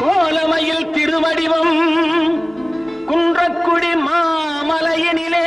கோலமையில் திருவடிவம் குன்றக்குடி மாமலையினிலே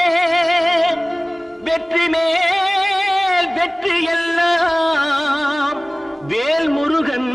வெற்றி மேல் வெற்றி எல்லாம் வேல் முருகன்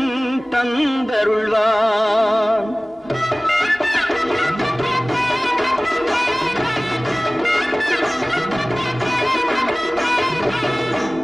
தந்தருள்வான்.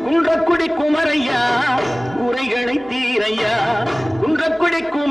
குன்றக்குடி குமரையா உரைகளை தீரையா குன்றக்குடி குமரையா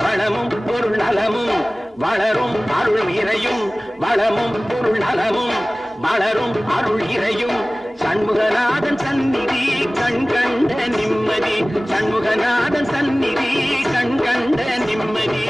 வளமும் பொருள் நலமும். வளரும் அருள் இறையும். வளமும் பொருள் நலமும். வளரும் அருள் இறையும். சண்முகநாதன் சந்நிதி கண் கண்ட நிம்மதி. சண்முகநாதன் சந்நிதி கண் கண்ட நிம்மதி.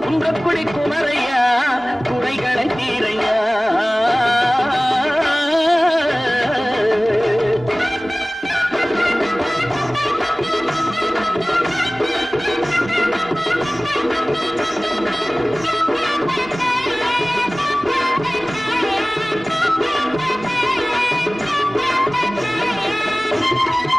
குன்றக்குடி குமரை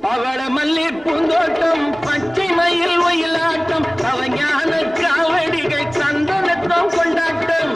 பவள மல்லி பூந்தோட்டம் பச்சை மயில் ஒயிலாட்டம் அவஞான காவடிகள் சந்தனத்தம் கொண்டாட்டம்.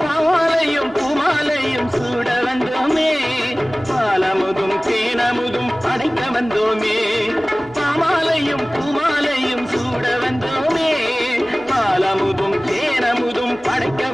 பாலையும் பூமாலையும் சூட வந்தோமே பாலமுதும் தேனமுதும் வந்தோமே.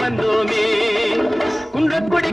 வந்தோமே. குன்றக்குடி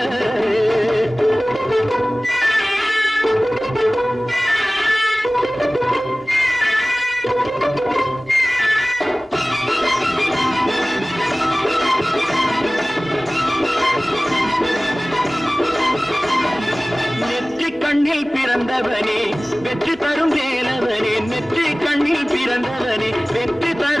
பிறந்தவனே வெற்றி தரும் வேலவனே நெற்றி கண்ணில் பிறந்தவனே வெற்றி தரும்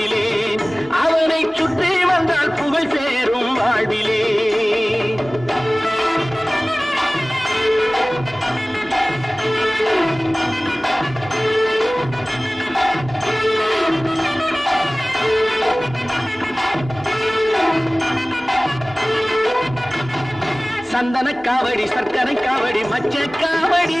சந்தன காவடி சர்க்கரை காவடி மச்ச காவடி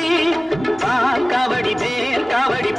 பால் காவடி தேர் காவடி.